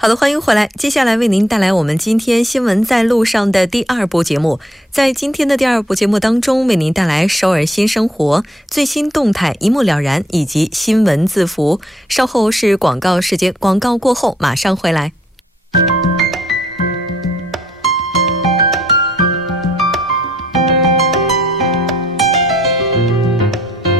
好的，欢迎回来。接下来为您带来我们今天新闻在路上的第二部节目。在今天的第二部节目当中，为您带来首尔新生活最新动态一目了然，以及新闻字符。稍后是广告时间，广告过后马上回来。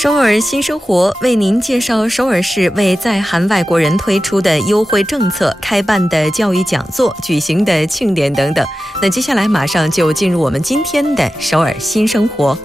首尔新生活为您介绍首尔市为在韩外国人推出的优惠政策、开办的教育讲座、举行的庆典等等。那接下来马上就进入我们今天的首尔新生活。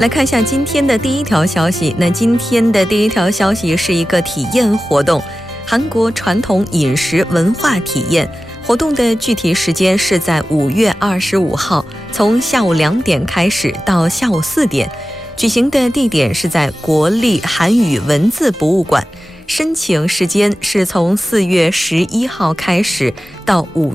来看一下今天的第一条消息。那今天的第一条消息是一个体验活动，韩国传统饮食文化体验。活动的具体时间是在五月二十五号，从下午两点开始到下午四点，举行的地点是在国立韩语文字博物馆。申请时间是从四月十一号开始到五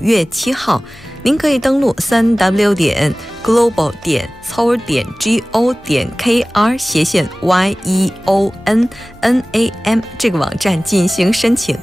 月七号。您可以登录三 w 点 global 点 s o u r 点 g o 点 k r 斜线 y e o n n a m 这个网站进行申请。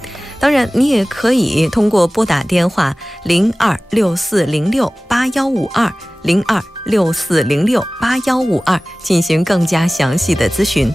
当然，你也可以通过拨打电话零二六四零六八幺五二零二六四零六八幺五二进行更加详细的咨询。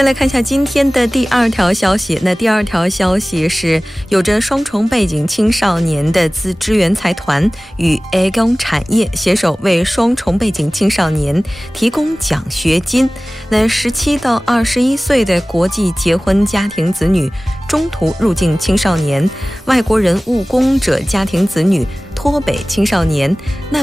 再来看一下今天的第二条消息。那第二条消息是，有着双重背景青少年的资支援财团与 A 工产业携手，为双重背景青少年提供奖学金。那十七到二十一岁的国际结婚家庭子女、中途入境青少年、外国人务工者家庭子女。脱北青少年、难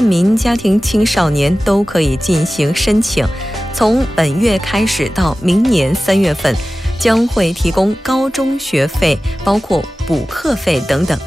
民家庭青少年都可以进行申请。从本月开始到明年三月份，将会提供高中学费，包括补课费等等。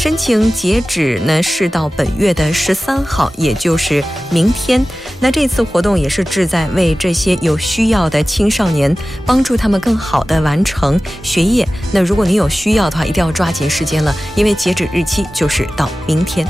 申请截止呢是到本月的十三号，也就是明天。那这次活动也是志在为这些有需要的青少年，帮助他们更好的完成学业。那如果你有需要的话，一定要抓紧时间了，因为截止日期就是到明天。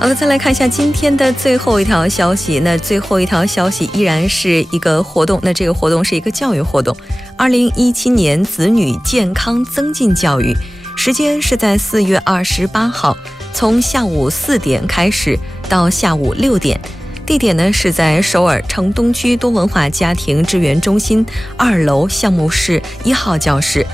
好了，再来看一下今天的最后一条消息。那最后一条消息依然是一个活动。那这个活动是一个教育活动，二零一七年子女健康增进教育，时间是在四月二十八号，从下午四点开始到下午六点，地点呢是在首尔城东区多文化家庭支援中心二楼项目室一号教室。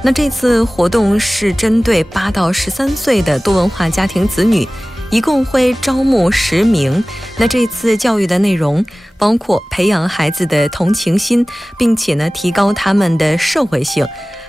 那这次活动是针对八到十三岁的多文化家庭子女。一共会招募十名。那这次教育的内容包括培养孩子的同情心，并且呢提高他们的社会性。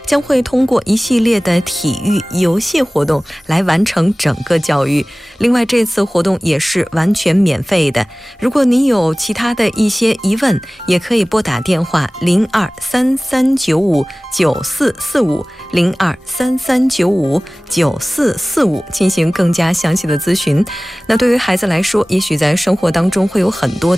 将会通过一系列的体育游戏活动来完成整个教育。另外，这次活动也是完全免费的。如果您有其他的一些疑问，也可以拨打电话零二三三九五九四四五零二三三九五九四四五进行更加详细的咨询。那对于孩子来说，也许在生活当中会有很多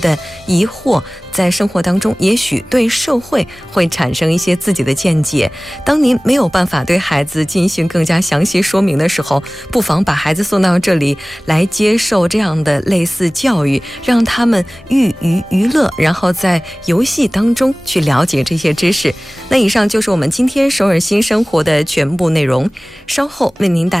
的疑惑，在生活当中也许对社会会产生一些自己的见解。当您没有办法对孩子进行更加详细说明的时候，不妨把孩子送到这里来接受这样的类似教育，让他们寓于娱乐，然后在游戏当中去了解这些知识。那以上就是我们今天首尔新生活的全部内容，稍后为您带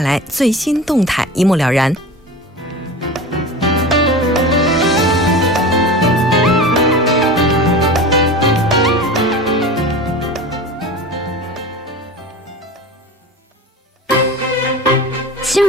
来最新动态，一目了然。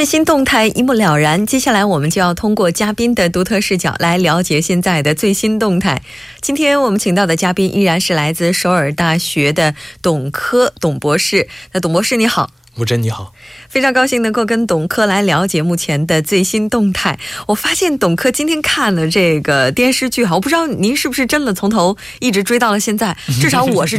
最新动态一目了然，接下来我们就要通过嘉宾的独特视角来了解现在的最新动态。今天我们请到的嘉宾依然是来自首尔大学的董科董博士。那董博士你好。吴真你好，非常高兴能够跟董珂来了解目前的最新动态。我发现董珂今天看了这个电视剧哈，我不知道您是不是真的从头一直追到了现在，至少我是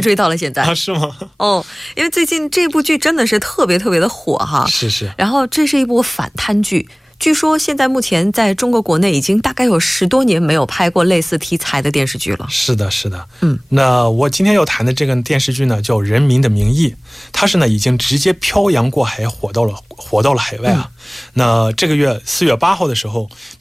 追到了现在啊？是吗？哦，因为最近这部剧真的是特别特别的火哈，是是。然后这是一部反贪剧。据说现在目前在中国国内已经大概有十多年没有拍过类似题材的电视剧了。是的，是的，嗯。那我今天要谈的这个电视剧呢，叫《人民的名义》，它是呢已经直接漂洋过海火到了火到了海外啊。那这个月四月八号的时候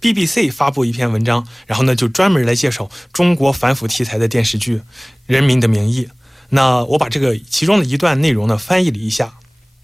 ，BBC 发布一篇文章，然后呢就专门来介绍中国反腐题材的电视剧《人民的名义》。那我把这个其中的一段内容呢翻译了一下，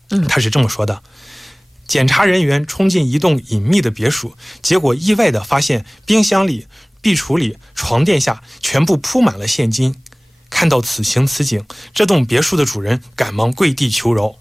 嗯，他是这么说的。检查人员冲进一栋隐秘的别墅，结果意外地发现冰箱里、壁橱里、床垫下全部铺满了现金。看到此情此景，这栋别墅的主人赶忙跪地求饶。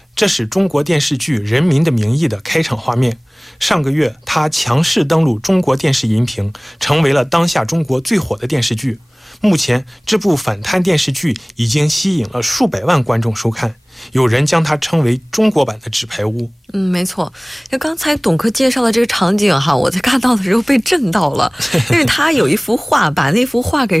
这是中国电视剧《人民的名义》的开场画面。上个月，他强势登陆中国电视荧屏，成为了当下中国最火的电视剧。目前，这部反贪电视剧已经吸引了数百万观众收看。有人将它称为中国版的纸牌屋。嗯，没错。就刚才董科介绍的这个场景哈，我在看到的时候被震到了，因为他有一幅画，把那幅画给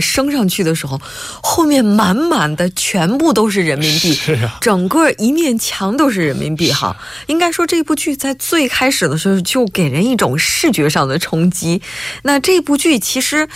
升上去的时候，后面满满的全部都是人民币，是啊，整个一面墙都是人民币哈。应该说这部剧在最开始的时候就给人一种视觉上的冲击。那这部剧其实。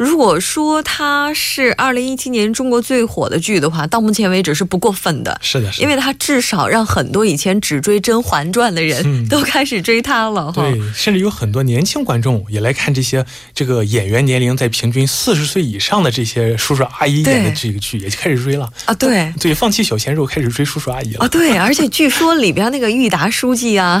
如果说它是二零一七年中国最火的剧的话，到目前为止是不过分的。是的，因为它至少让很多以前只追《甄嬛传》的人都开始追它了。对，甚至有很多年轻观众也来看这些这个演员年龄在平均四十岁以上的这些叔叔阿姨演的这个剧，也开始追了啊！对 对，放弃小鲜肉，开始追叔叔阿姨了啊！对，而且据说里边那个郁达书记啊，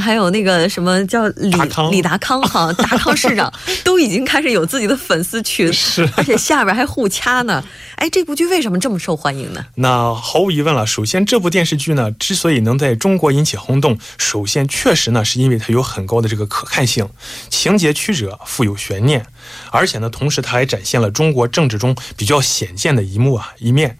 还有那个什么叫李李达康哈达康市长，都已经开始有自己的粉丝群。是，而且下边还互掐呢。哎，这部剧为什么这么受欢迎呢？那毫无疑问了，首先这部电视剧呢，之所以能在中国引起轰动，首先确实呢，是因为它有很高的这个可看性，情节曲折，富有悬念，而且呢，同时它还展现了中国政治中比较显见的一幕啊一面。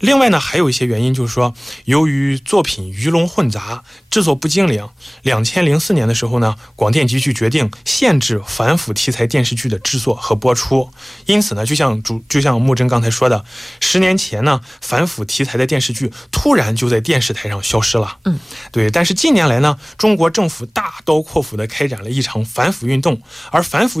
另外呢，还有一些原因，就是说，由于作品鱼龙混杂，制作不精良，两千零四年的时候呢，广电局就决定限制反腐题材电视剧的制作和播出。因此呢，就像主就像木真刚才说的，十年前呢，反腐题材的电视剧突然就在电视台上消失了。嗯，对。但是近年来呢，中国政府大刀阔斧地开展了一场反腐运动，而反腐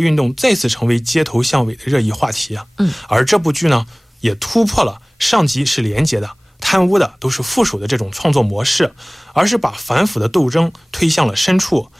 运动再次成为街头巷尾的热议话题啊。嗯，而这部剧呢，也突破了。上级是廉洁的，贪污的都是副手的这种创作模式，而是把反腐的斗争推向了深处，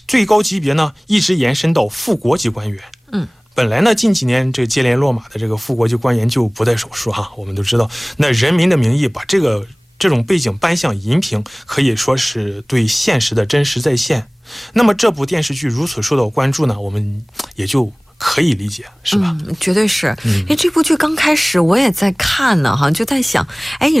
最高级别呢一直延伸到副国级官员。嗯，本来呢近几年这接连落马的这个副国级官员就不在少数哈，我们都知道，那《人民的名义》把这个这种背景搬向荧屏，可以说是对现实的真实再现。那么这部电视剧如此受到关注呢，我们也就。可以理解，是吧？嗯，绝对是。因为这部剧刚开始我也在看呢，哈，就在想，哎，你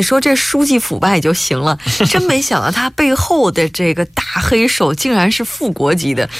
说这书记腐败就行了，真没想到他背后的这个大黑手竟然是副国级的。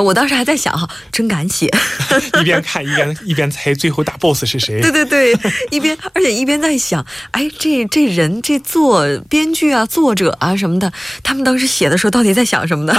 我当时还在想，哈，真敢写。一边看一边一边猜，最后大 boss 是谁？对对对，一边而且一边在想，哎，这这人这做编剧啊、作者啊什么的，他们当时写的时候到底在想什么呢？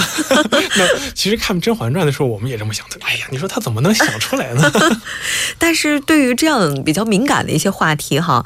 那其实看《甄嬛传》的时候，我们也这么想的。哎呀，你说他怎么能想出？出来呢？但是对于这样比较敏感的一些话题哈，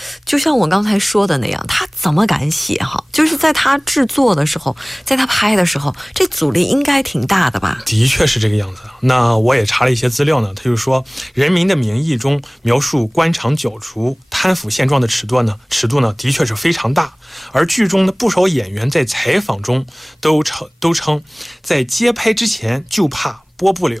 就像我刚才说的那样，他怎么敢写哈？就是在他制作的时候，在他拍的时候，这阻力应该挺大的吧？的确是这个样子。那我也查了一些资料呢，他就说《人民的名义》中描述官场剿除、贪腐现状的尺度呢，尺度呢的确是非常大。而剧中的不少演员在采访中都称都称，在接拍之前就怕播不了。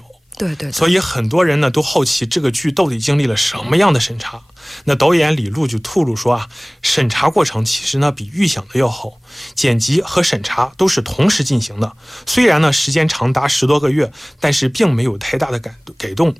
对对，所以很多人呢都好奇这个剧到底经历了什么样的审查。那导演李路就透露说啊，审查过程其实呢比预想的要好，剪辑和审查都是同时进行的。虽然呢时间长达十多个月，但是并没有太大的改改动。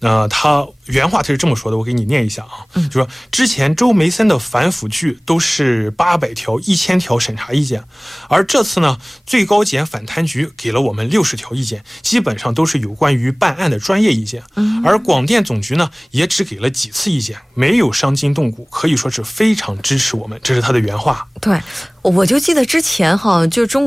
那他原话他是这么说的，我给你念一下啊，就说之前周梅森的反腐剧都是八百条、一千条审查意见，而这次呢，最高检反贪局给了我们六十条意见，基本上都是有关于办案的专业意见，而广电总局呢，也只给了几次意见，没有伤筋动骨，可以说是非常支持我们，这是他的原话。对。我就记得之前哈，就中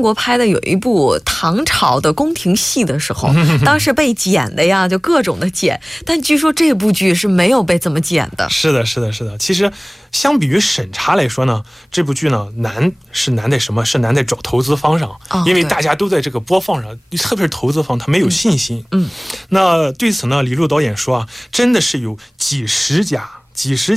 国拍的有一部唐朝的宫廷戏的时候，当时被剪的呀，就各种的剪。但据说这部剧是没有被怎么剪的。是的，是的，是的。其实相比于审查来说呢，这部剧呢难是难在什么？是难在找投资方上，因为大家都在这个播放上，特别是投资方，他没有信心。嗯。那对此呢，李路导演说啊，真的是有几十家。几十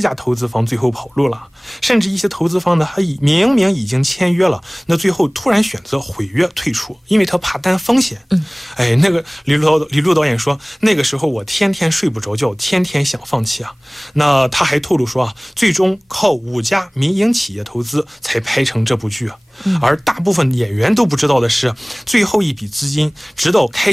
家投资方最后跑路了，甚至一些投资方呢，他已明明已经签约了，那最后突然选择毁约退出，因为他怕担风险。嗯，哎，那个李路导李路导演说，那个时候我天天睡不着觉，天天想放弃啊。那他还透露说啊，最终靠五家民营企业投资才拍成这部剧啊。而大部分演员都不知道的是，最后一笔资金直到开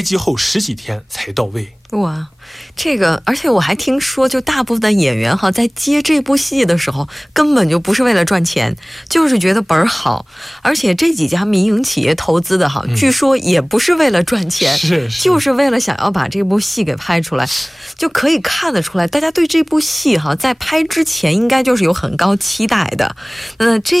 机后十几天才到位。哇，这个，而且我还听说，就大部分的演员哈，在接这部戏的时候，根本就不是为了赚钱，就是觉得本儿好。而且这几家民营企业投资的哈，据说也不是为了赚钱，是，就是为了想要把这部戏给拍出来，就可以看得出来，大家对这部戏哈，在拍之前应该就是有很高期待的。那这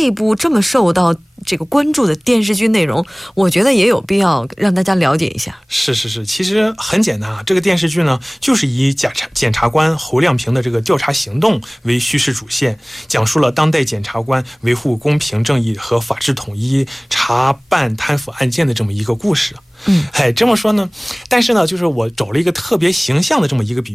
一部这么受到。这个关注的电视剧内容，我觉得也有必要让大家了解一下。是是是，其实很简单啊，这个电视剧呢，就是以检察检察官侯亮平的这个调查行动为叙事主线，讲述了当代检察官维护公平正义和法治统一、查办贪腐案件的这么一个故事。嗯，哎，这么说呢，但是呢，就是我找了一个特别形象的这么一个比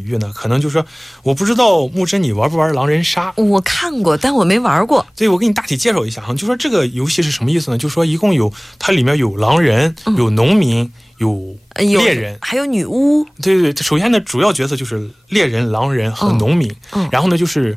喻呢，可能就是说，我不知道木真你玩不玩狼人杀？我看过，但我没玩过。所以我给你大体介绍一下哈，就说这个游戏是什么意思呢？就说一共有它里面有狼人，有农民，有猎人，还有女巫。对对对，首先呢，主要角色就是猎人、狼人和农民。嗯，然后呢，就是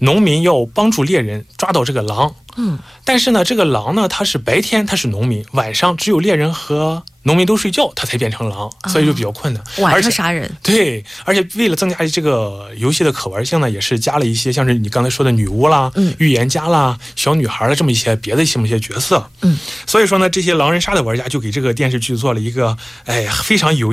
农民要帮助猎人抓到这个狼。嗯，但是呢，这个狼呢，它是白天它是农民，晚上只有猎人和。农民都睡觉，他才变成狼，所以就比较困难。晚上杀人，对，而且为了增加这个游戏的可玩性呢，也是加了一些像是你刚才说的女巫啦、预言家啦、小女孩的这么一些别的这么一些角色。嗯，所以说呢，这些狼人杀的玩家就给这个电视剧做了一个哎非常有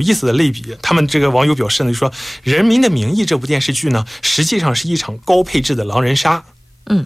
意思的类比。他们这个网友表示呢，就说《人民的名义》这部电视剧呢，实际上是一场高配置的狼人杀。嗯，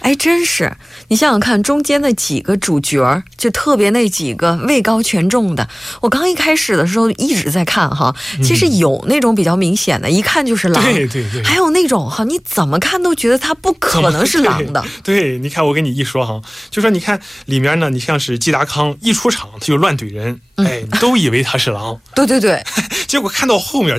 哎，真是，你想想看，中间那几个主角，就特别那几个位高权重的。我刚一开始的时候一直在看哈，其实有那种比较明显的，一看就是狼，对对对，还有那种哈，你怎么看都觉得他不可能是狼的。对，你看我跟你一说哈，就说你看里面呢，你像是季达康一出场他就乱怼人，哎，都以为他是狼。对对对，结果看到后面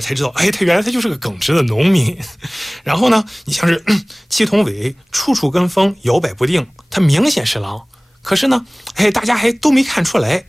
才知道，哎，他原来他就是个耿直的农民。然后呢，你像是 戚同伟。处处跟风，摇摆不定，他明显是狼。可是呢，哎，大家还都没看出来。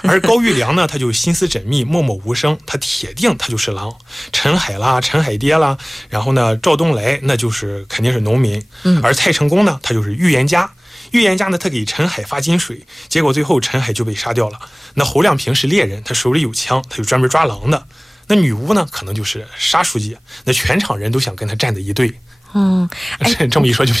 而高育良呢，他就心思缜密，默默无声，他铁定他就是狼。陈海啦，陈海爹啦，然后呢，赵东来那就是肯定是农民。嗯。而蔡成功呢，他就是预言家。预言家呢，他给陈海发金水，结果最后陈海就被杀掉了。那侯亮平是猎人，他手里有枪，他就专门抓狼的。那女巫呢，可能就是沙书记。那全场人都想跟他站在一队。嗯，这么一说就比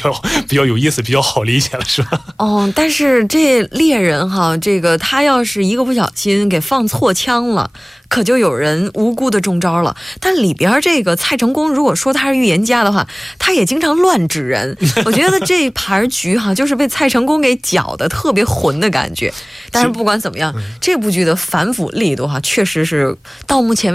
较 比较有意思，比较好理解了，是吧？哦，但是这猎人哈，这个他要是一个不小心给放错枪了，可就有人无辜的中招了。但里边这个蔡成功，如果说他是预言家的话，他也经常乱指人。我觉得这盘局哈，就是被蔡成功给搅的特别混的感觉。但是不管怎么样，这部剧的反腐力度哈，确实是到目前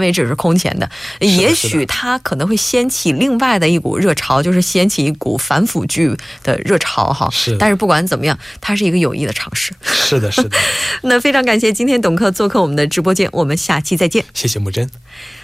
为止是空前的。也许他可能会掀起另外的一股热潮，就是掀起一股反腐剧的热潮哈。是。但是不管怎么样，它是一个有益的尝试。是的，是的。那非常感谢今天董克做客我们的直播间，我们下期再见。谢谢木真。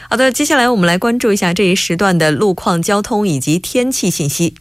好的，接下来我们来关注一下这一时段的路况、交通以及天气信息。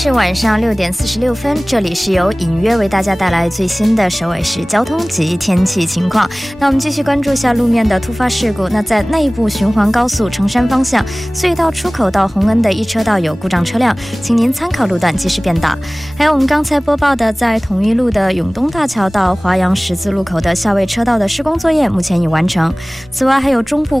晚上六点四十六分，这里是由隐约为大家带来最新的首尾市交通及天气情况。那我们继续关注一下路面的突发事故。那在内部循环高速成山方向隧道出口到洪恩的一车道有故障车辆，请您参考路段及时变道。还有我们刚才播报的，在同一路的永东大桥到华阳十字路口的下位车道的施工作业目前已完成。此外，还有中部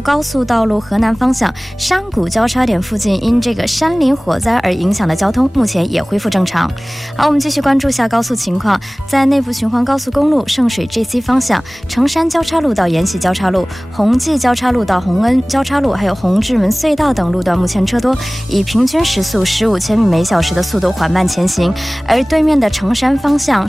高速道路河南方向山谷交叉点附近因这个山林火灾而影响的交通，目前。也恢复正常。好，我们继续关注下高速情况。在内部循环高速公路圣水 GC 方向，成山交叉路到延禧交叉路、宏济交叉路到洪恩交叉路，还有红志门隧道等路段，目前车多，以平均时速十五千米每小时的速度缓慢前行。而对面的成山方向，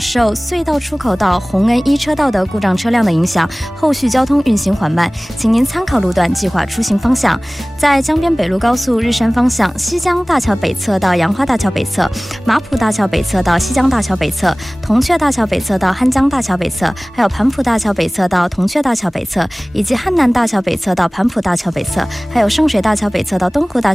受隧道出口到洪恩一车道的故障车辆的影响，后续交通运行缓慢，请您参考路段计划出行方向。在江边北路高速日山方向，西江大桥北侧到杨花大桥北侧。马浦大桥北侧到西江大桥北侧，铜雀大桥北侧到汉江大桥北侧，还有盘浦大桥北侧到铜雀大桥北侧，以及汉南大桥北侧到盘浦大桥北侧，还有圣水大桥北侧到东湖大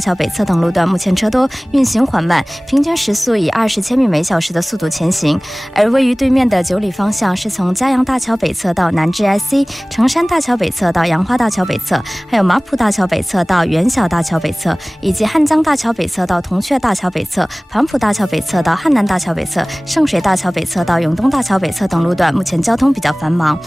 桥北侧等路段，目前车多，运行缓慢，平均时速以二十千米每小时的速度前行。而位于对面的九里方向，是从嘉阳大桥北侧到南至 IC，成山大桥北侧到杨花大桥北侧，还有马浦大桥北侧到元小大桥北侧，以及汉江大桥北侧到铜雀大桥北侧，盘浦大。桥北侧到汉南大桥北侧、圣水大桥北侧到永东大桥北侧等路段，目前交通比较繁忙。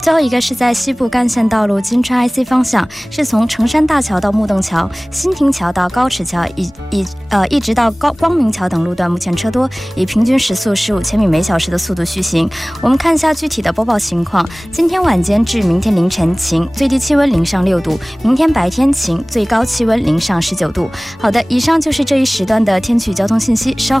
最后一个是在西部干线道路金川 IC 方向，是从成山大桥到木洞桥、新亭桥到高尺桥，以以呃一直到高光明桥等路段，目前车多，以平均时速十五千米每小时的速度续行。我们看一下具体的播报情况：今天晚间至明天凌晨晴，最低气温零上六度；明天白天晴，最高气温零上十九度。好的，以上就是这一时段的天气交通信息。稍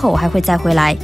后还会再回来。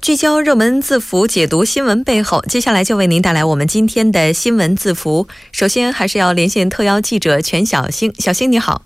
聚焦热门字符，解读新闻背后。接下来就为您带来我们今天的新闻字符。首先，还是要连线特邀记者全小星。小星你好。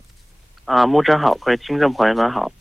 啊，木真好，各位听众朋友们好。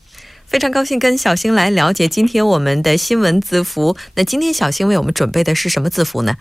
非常高兴跟小新来了解今天我们的新闻字符。那今天小新为我们准备的是什么字符呢？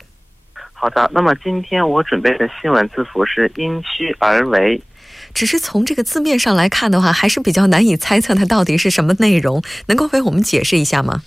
好的，那么今天我准备的新闻字符是因虚而为。只是从这个字面上来看的话，还是比较难以猜测它到底是什么内容。能够为我们解释一下吗？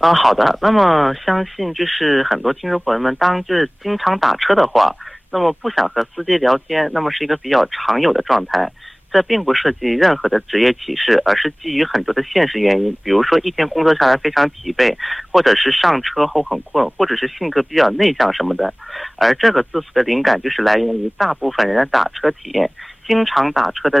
啊，好的。那么相信就是很多听众朋友们，当就是经常打车的话，那么不想和司机聊天，那么是一个比较常有的状态。这并不涉及任何的职业歧视，而是基于很多的现实原因，比如说一天工作下来非常疲惫，或者是上车后很困，或者是性格比较内向什么的。而这个字符的灵感就是来源于大部分人的打车体验。经常打车的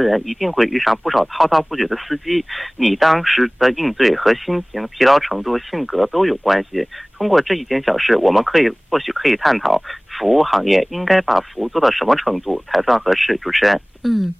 人一定会遇上不少滔滔不绝的司机，你当时的应对和心情、疲劳程度、性格都有关系。通过这一件小事，我们可以或许可以探讨服务行业应该把服务做到什么程度才算合适。主持人，嗯，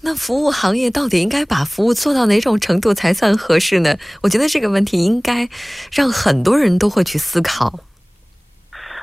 那服务行业到底应该把服务做到哪种程度才算合适呢？我觉得这个问题应该让很多人都会去思考。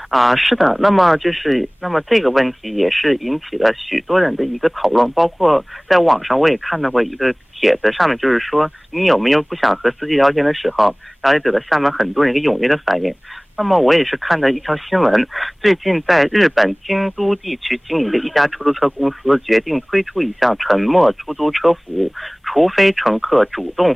啊，是的，那么就是，那么这个问题也是引起了许多人的一个讨论，包括在网上我也看到过一个帖子，上面就是说，你有没有不想和司机聊天的时候，然后也得到下面很多人一个踊跃的反应。那么我也是看到一条新闻，最近在日本京都地区经营的一家出租车公司决定推出一项沉默出租车服务，除非乘客主动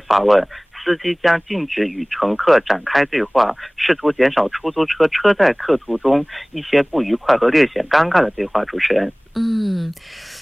发问。司机将禁止与乘客展开对话，试图减少出租车车载客途中一些不愉快和略显尴尬的对话。主持人，嗯。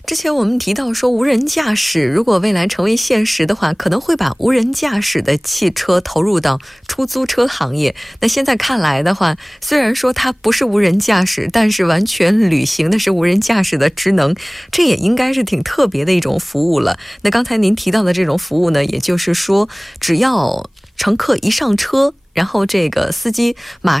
之前我们提到说，无人驾驶如果未来成为现实的话，可能会把无人驾驶的汽车投入到出租车行业。那现在看来的话，虽然说它不是无人驾驶，但是完全履行的是无人驾驶的职能，这也应该是挺特别的一种服务了。那刚才您提到的这种服务呢，也就是说，只要乘客一上车。然后这个司机马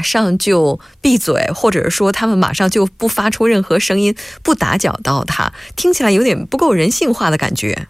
上就闭嘴，或者是说他们马上就不发出任何声音，不打搅到他，听起来有点不够人性化的感觉。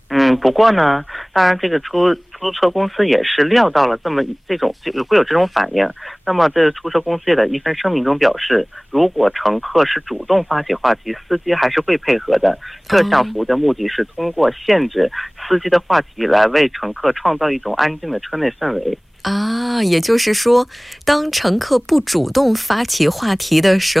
嗯，不过呢，当然这个出出租车公司也是料到了这么这种就会有这种反应。那么这个出租车公司也的一份声明中表示，如果乘客是主动发起话题，司机还是会配合的。这项服务的目的是通过限制司机的话题来为乘客创造一种安静的车内氛围。啊，也就是说，当乘客不主动发起话题的时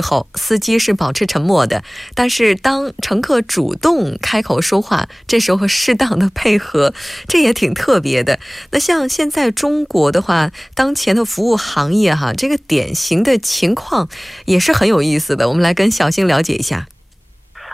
候，司机是保持沉默的；但是当乘客主动开口说话，这时候适当的配合，这也挺特别的。那像现在中国的话，当前的服务行业哈，这个典型的情况也是很有意思的。我们来跟小新了解一下。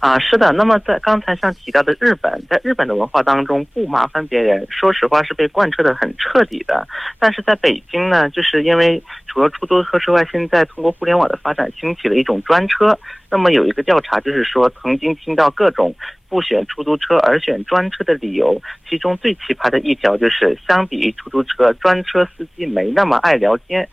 啊，是的。那么在刚才像提到的日本，在日本的文化当中，不麻烦别人，说实话是被贯彻的很彻底的。但是在北京呢，就是因为除了出租车之外，现在通过互联网的发展，兴起了一种专车。那么有一个调查，就是说曾经听到各种不选出租车而选专车的理由，其中最奇葩的一条就是，相比于出租车，专车司机没那么爱聊天。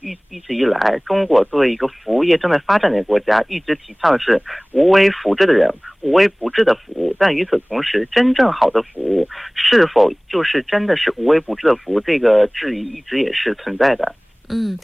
一一直以来，中国作为一个服务业正在发展的国家，一直提倡的是无微不至的人、无微不至的服务。但与此同时，真正好的服务是否就是真的是无微不至的服务？这个质疑一直也是存在的。嗯。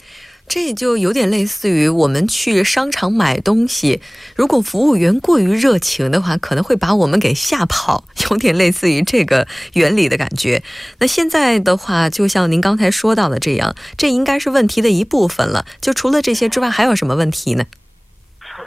这就有点类似于我们去商场买东西，如果服务员过于热情的话，可能会把我们给吓跑，有点类似于这个原理的感觉。那现在的话，就像您刚才说到的这样，这应该是问题的一部分了。就除了这些之外，还有什么问题呢？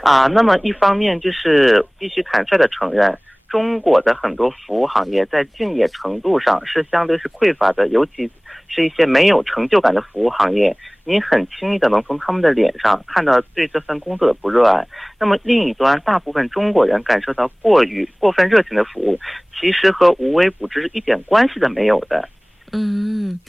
啊，那么一方面就是必须坦率的承认，中国的很多服务行业在敬业程度上是相对是匮乏的，尤其。是一些没有成就感的服务行业，你很轻易的能从他们的脸上看到对这份工作的不热爱。那么另一端，大部分中国人感受到过于过分热情的服务，其实和无微不至是一点关系都没有的。嗯，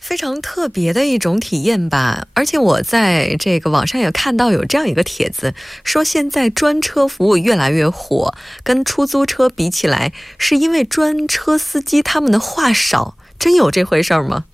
非常特别的一种体验吧。而且我在这个网上也看到有这样一个帖子，说现在专车服务越来越火，跟出租车比起来，是因为专车司机他们的话少，真有这回事儿吗？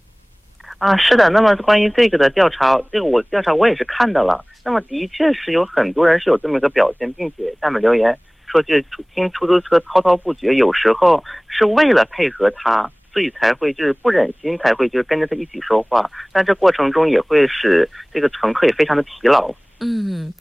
啊，是的。那么关于这个的调查，这个我调查我也是看到了。那么的确是有很多人是有这么一个表现，并且下面留言说，就是听出租车滔滔不绝，有时候是为了配合他，所以才会就是不忍心才会就是跟着他一起说话。但这过程中也会使这个乘客也非常的疲劳。嗯，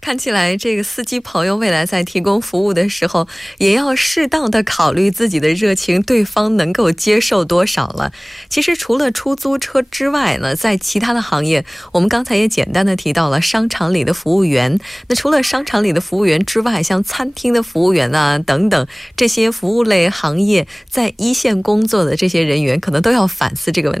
看起来这个司机朋友未来在提供服务的时候，也要适当的考虑自己的热情，对方能够接受多少了。其实除了出租车之外呢，在其他的行业，我们刚才也简单的提到了商场里的服务员。那除了商场里的服务员之外，像餐厅的服务员啊等等这些服务类行业，在一线工作的这些人员，可能都要反思这个问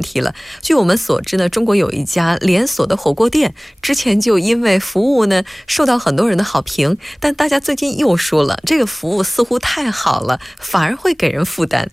题了。据我们所知呢，中国有一家连锁的火锅店，之前就因为对服务呢，受到很多人的好评，但大家最近又说了，这个服务似乎太好了，反而会给人负担。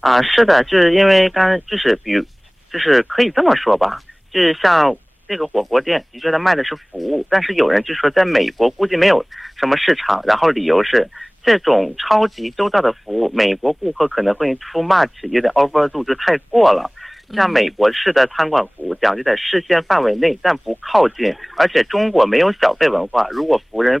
啊，是的，就是因为刚就是比如，就是可以这么说吧，就是像这个火锅店，的确他卖的是服务，但是有人就说在美国估计没有什么市场，然后理由是这种超级周到的服务，美国顾客可能会 too much，有点 overdo，，就太过了。像美国式的餐馆服务，讲究在视线范围内，但不靠近。而且中国没有小费文化，如果服务人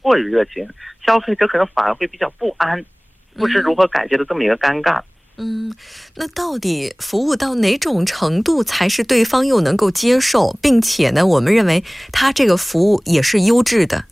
过于热情，消费者可能反而会比较不安，不知如何感觉的这么一个尴尬。嗯，那到底服务到哪种程度才是对方又能够接受，并且呢，我们认为他这个服务也是优质的？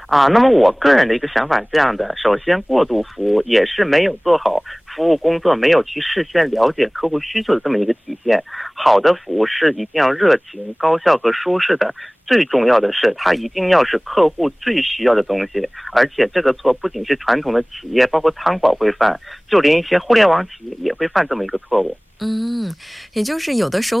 啊，那么我个人的一个想法是这样的：首先，过度服务也是没有做好。服务工作没有去事先了解客户需求的这么一个体现。好的服务是一定要热情、高效和舒适的。最重要的是，它一定要是客户最需要的东西。而且这个错不仅是传统的企业，包括餐馆会犯，就连一些互联网企业也会犯这么一个错误。嗯，也就是有的时候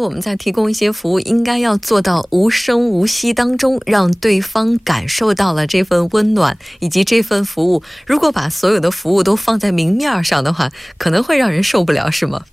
我们在提供一些服务，应该要做到无声无息当中，让对方感受到了这份温暖以及这份服务。如果把所有的服务都放在明面上的话，可能会让人受不了，是吗？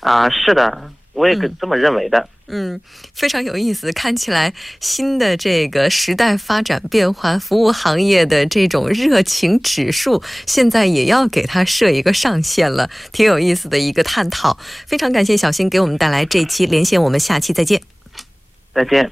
啊，是的，我也这么认为的。嗯，非常有意思。看起来新的这个时代发展变化，服务行业的这种热情指数，现在也要给它设一个上限了，挺有意思的一个探讨。非常感谢小新给我们带来这期连线，我们下期再见。再见。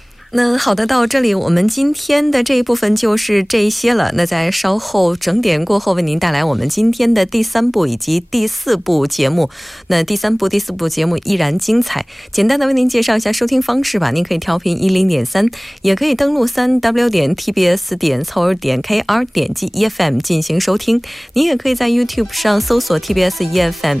那好的，到这里我们今天的这一部分就是这一些了。那在稍后整点过后，为您带来我们今天的第三部以及第四部节目。那第三部、第四部节目依然精彩。简单的为您介绍一下收听方式吧。您可以调频一零点三，也可以登录三 w 点 tbs 点凑尔点 kr，点击 efm 进行收听。您也可以在 YouTube 上搜索 TBS EFM，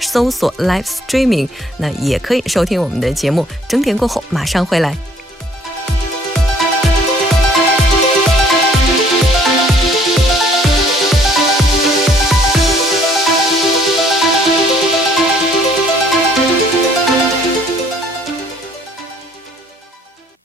搜索 Live Streaming，那也可以收听我们的节目。整点过后马上回来。